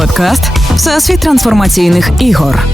Подкаст Всесвіт трансформаційних ігор.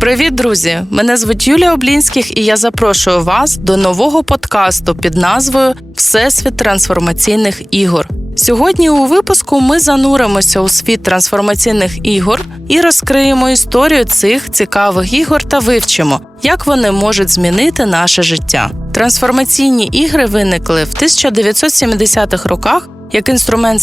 Привіт, друзі! Мене звуть Юлія Облінських, і я запрошую вас до нового подкасту під назвою Всесвіт трансформаційних ігор. Сьогодні у випуску ми зануримося у світ трансформаційних ігор і розкриємо історію цих цікавих ігор та вивчимо, як вони можуть змінити наше життя. Трансформаційні ігри виникли в 1970-х роках як інструмент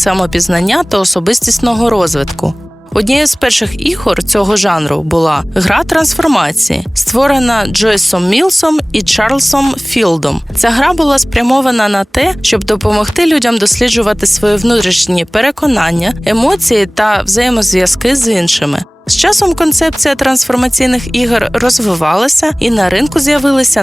самопізнання та особистісного розвитку. Однією з перших ігор цього жанру була гра трансформації, створена Джойсом Мілсом і Чарльзом Філдом. Ця гра була спрямована на те, щоб допомогти людям досліджувати свої внутрішні переконання, емоції та взаємозв'язки з іншими. З часом концепція трансформаційних ігор розвивалася, і на ринку з'явилися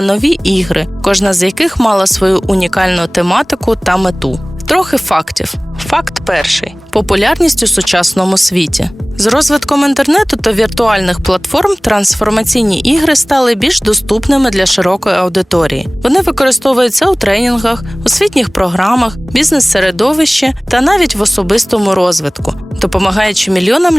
нові ігри, кожна з яких мала свою унікальну тематику та мету. Трохи фактів. Факт перший: популярність у сучасному світі. З розвитком інтернету та віртуальних платформ трансформаційні ігри стали більш доступними для широкої аудиторії. Вони використовуються у тренінгах, освітніх програмах, бізнес-середовищі та навіть в особистому розвитку, допомагаючи мільйонам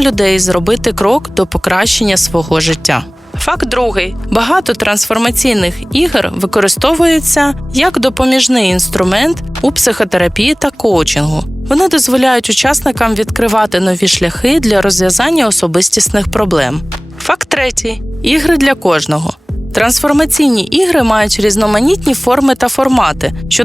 людей зробити крок до покращення свого життя. Факт другий: багато трансформаційних ігор використовуються як допоміжний інструмент у психотерапії та коучингу. Вони дозволяють учасникам відкривати нові шляхи для розв'язання особистісних проблем. Факт третій: ігри для кожного. Трансформаційні ігри мають різноманітні форми та формати, що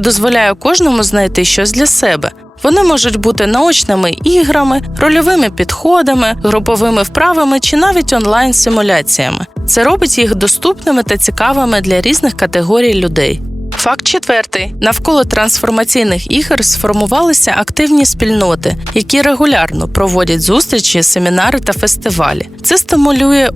дозволяє кожному знайти щось для себе. Вони можуть бути наочними іграми, рольовими підходами, груповими вправами чи навіть онлайн-симуляціями. Це робить їх доступними та цікавими для різних категорій людей. Факт четвертий: навколо трансформаційних ігор сформувалися активні спільноти, які регулярно проводять зустрічі, семінари та фестивалі. Це стимулює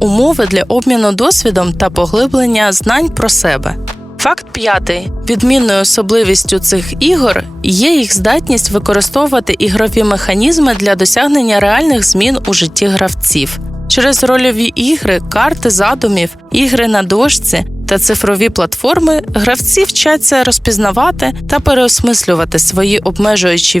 умови для обміну досвідом та поглиблення знань про себе. Факт п'ятий: відмінною особливістю цих ігор є їх здатність використовувати ігрові механізми для досягнення реальних змін у житті гравців. Через рольові ігри, карти задумів, ігри на дошці та цифрові платформи гравці вчаться розпізнавати та переосмислювати свої обмежуючі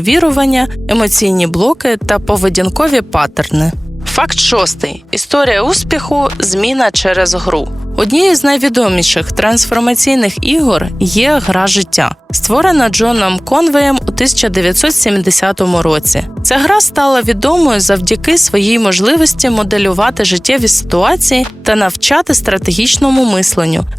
вірування, емоційні блоки та поведінкові паттерни. Факт шостий: історія успіху зміна через гру. Однією з найвідоміших трансформаційних ігор є гра життя, створена Джоном Конвеєм у 1970 році. Ця гра стала відомою завдяки своїй можливості моделювати життєві ситуації та навчати стратегічному мисленню,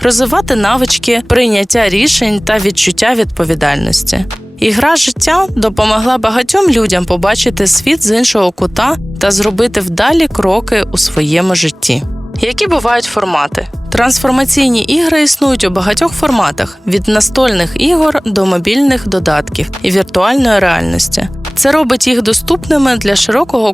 розвивати навички, прийняття рішень та відчуття відповідальності. Ігра життя допомогла багатьом людям побачити світ з іншого кута та зробити вдалі кроки у своєму житті. Які бувають формати? Трансформаційні ігри існують у багатьох форматах: від настольних ігор до мобільних додатків і віртуальної реальності. Це робить їх доступними для широкого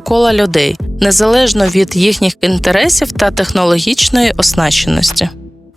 кола людей, незалежно від їхніх інтересів та технологічної оснащеності.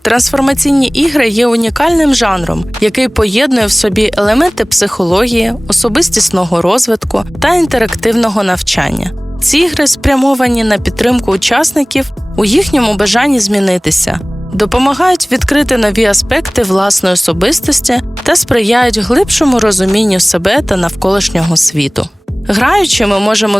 Трансформаційні ігри є унікальним жанром, який поєднує в собі елементи психології, особистісного розвитку та інтерактивного навчання. Ці ігри спрямовані на підтримку учасників у їхньому бажанні змінитися, допомагають відкрити нові аспекти власної особистості та сприяють глибшому розумінню себе та навколишнього світу. Граючи, ми можемо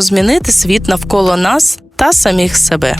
змінити світ навколо нас та самих себе.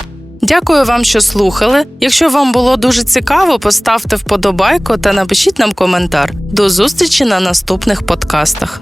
Дякую вам, що слухали. Якщо вам було дуже цікаво, поставте вподобайку та напишіть нам коментар. До зустрічі на наступних подкастах.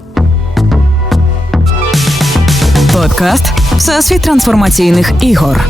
Подкаст Всесвіт трансформаційних ігор.